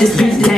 this beat.